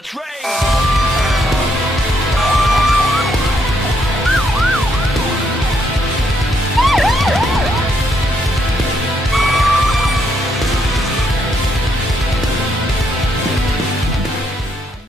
the train.